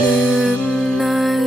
đêm nay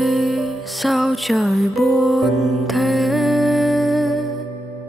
sao trời buồn thế?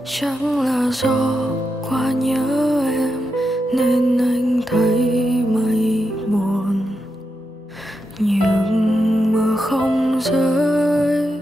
Chẳng là do quá nhớ em, nên anh thấy mây buồn. Nhưng mưa không rơi,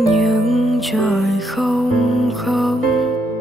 nhưng trời không không.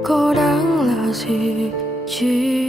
Có đáng là gì chỉ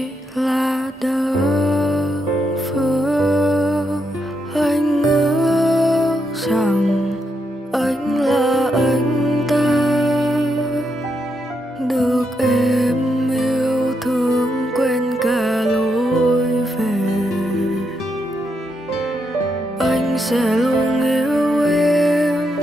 sẽ luôn yêu em.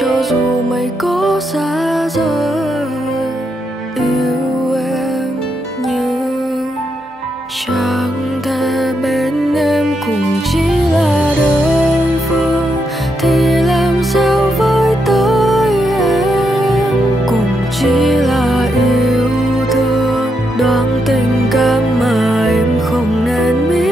Cho dù mày có xa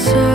So.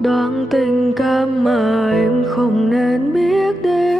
đoạn tình cảm mà em không nên biết đến.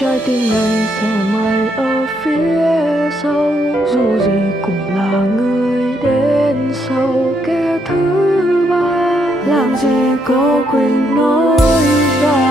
Trái tim này sẽ mãi ở phía sau, dù gì cũng là người đến sau kẻ thứ ba. Làm gì có quyền nói ra,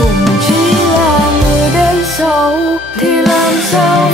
cũng chỉ là người đến sau, thì làm sao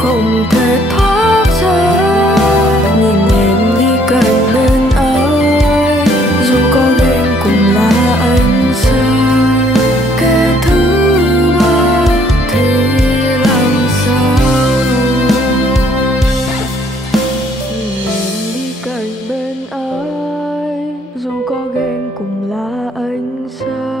anh sao?